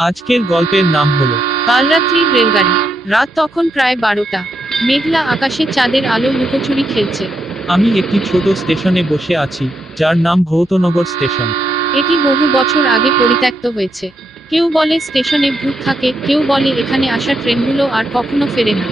আজকের গল্পের নাম হলো কাল রাত্রির রেলগাড়ি। রাত তখন প্রায় বারোটা। মেঘলা আকাশে চাঁদের আলো লুকোচুরি খেলছে। আমি একটি ছোট স্টেশনে বসে আছি যার নাম ভৌতনগর স্টেশন। এটি বহু বছর আগে পরিত্যক্ত হয়েছে। কেউ বলে স্টেশনে ভূত থাকে কেউ বলে এখানে আসা ট্রেনগুলো আর কখনো ফেরে না।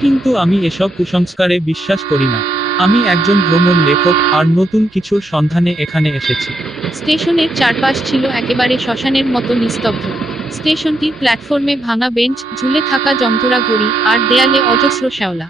কিন্তু আমি এসব কুসংস্কারে বিশ্বাস করি না। আমি একজন ভ্রমণ লেখক আর নতুন কিছুর সন্ধানে এখানে এসেছি। স্টেশনের চারপাশ ছিল একেবারে শ্মশানের মতো নিস্তব্ধ। স্টেশনটির প্ল্যাটফর্মে ভাঙা বেঞ্চ ঝুলে থাকা যন্ত্রা ঘড়ি আর দেয়ালে অজস্র শ্যাওলা।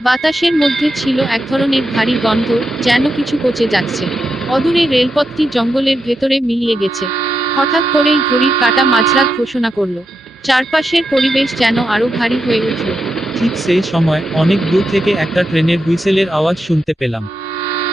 বাতাসের মধ্যে ছিল এক ধরনের ভারী গন্ধ যেন কিছু পচে যাচ্ছে। অদূরে রেলপথটি জঙ্গলের ভেতরে মিলিয়ে গেছে। হঠাৎ করেই ঘড়ির কাটা মাঝরাত ঘোষণা করল। চারপাশের পরিবেশ যেন আরও ভারী হয়ে উঠল। ঠিক সেই সময় অনেক দূর থেকে একটা ট্রেনের হুইসেলের আওয়াজ শুনতে পেলাম।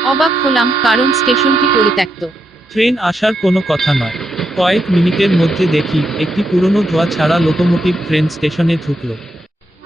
অবাক হলাম কারণ স্টেশনটি পরিত্যক্ত। ট্রেন আসার কোনো কথা নয়। কয়েক মিনিটের মধ্যে দেখি, একটি পুরনো ধোয়া ছাড়া লোকোমোটিভ ট্রেন স্টেশনে ঢুকল।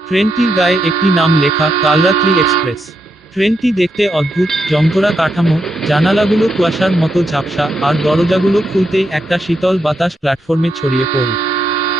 ট্রেনটির গায়ে একটি নাম লেখা, কালরাত্রি এক্সপ্রেস। ট্রেনটি দেখতে অদ্ভুত জংধরা কাঠামো, জানালাগুলো কুয়াশার মতো ঝাপসা, আর দরজাগুলো খুলতেই একটা শীতল বাতাস প্ল্যাটফর্মে ছড়িয়ে পড়ল।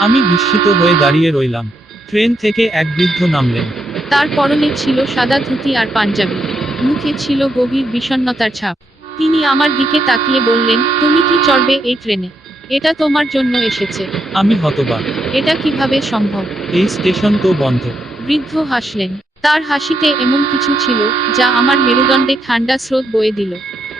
আমি বিস্মিত হয়ে দাঁড়িয়ে রইলাম। ট্রেন থেকে এক বৃদ্ধ নামলেন। তার পরনে ছিল সাদা ধুতি আর পাঞ্জাবি। মুখে ছিল গভীর বিষণ্ণতার ছাপ। তিনি আমার দিকে তাকিয়ে বললেন, তুমি কি চড়বে এই ট্রেনে? এটা তোমার জন্য এসেছে। আমি হতবাক। এটা কীভাবে সম্ভব? এই স্টেশন তো বন্ধ। বৃদ্ধ হাসলেন। তার হাসিতে এমন কিছু ছিল যা আমার মেরুদণ্ডে ঠান্ডা স্রোত বয়ে দিল।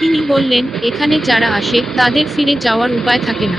তিনি বললেন এখানে যারা আসে তাদের ফিরে যাওয়ার উপায় থাকে না।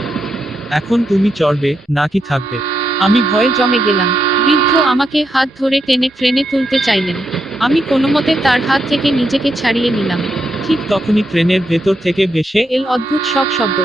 এখন তুমি চড়বে নাকি থাকবে? আমি ভয়ে জমে গেলাম। বৃদ্ধ আমাকে হাত ধরে টেনে ট্রেনে তুলতে চাইলেন। আমি কোনোমতে তার হাত থেকে নিজেকে ছাড়িয়ে নিলাম। ঠিক তখনই ট্রেনের ভেতর থেকে ভেসে এল অদ্ভুত সব শব্দ।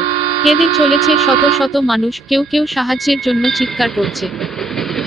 কেঁদে চলেছে শত শত মানুষ, কেউ কেউ সাহায্যের জন্য চিৎকার করছে।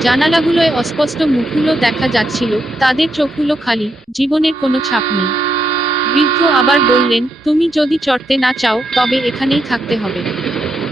জানালাগুলোয় অস্পষ্ট মুখগুলো দেখা যাচ্ছিল, তাদের চোখগুলো খালি, জীবনের কোনো ছাপ নেই। বৃদ্ধ আবার বললেন, তুমি যদি চড়তে না চাও, তবে এখানেই থাকতে হবে।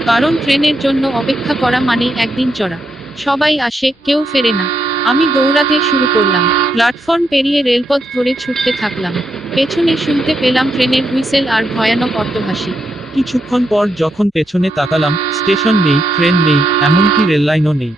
কারণ ট্রেনের জন্য অপেক্ষা করা মানে একদিন চড়া। সবাই আসে, কেউ ফেরে না। আমি দৌড়াতে শুরু করলাম। প্ল্যাটফর্ম পেরিয়ে রেলপথ ধরে ছুটতে থাকলাম। পেছনে শুনতে পেলাম ট্রেনের হুইসেল আর ভয়ানক অট্টহাসি। কিছুক্ষণ পর যখন পেছনে তাকালাম, স্টেশন নেই, ট্রেন নেই, এমনকি রেললাইনও নেই।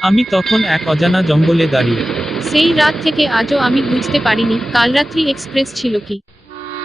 আমি তখন এক অজানা জঙ্গলে দাঁড়িয়ে। সেই রাত থেকে আজও আমি বুঝতে পারিনি, কালরাত্রি এক্সপ্রেস ছিল কি?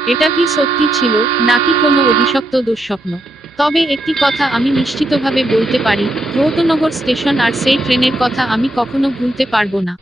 এটা কি সত্যি ছিল, নাকি কোনো অভিশপ্ত দুঃস্বপ্ন? তবে একটি কথা আমি নিশ্চিতভাবে বলতে পারি গৌতনগর স্টেশন আর সেই ট্রেনের কথা আমি কখনো ভুলতে পারব না।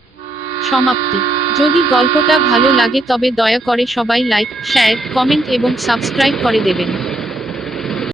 সমাপ্তি। যদি গল্পটা ভালো লাগে তবে দয়া করে সবাই লাইক, শেয়ার, কমেন্ট এবং সাবস্ক্রাইব করে দেবেন।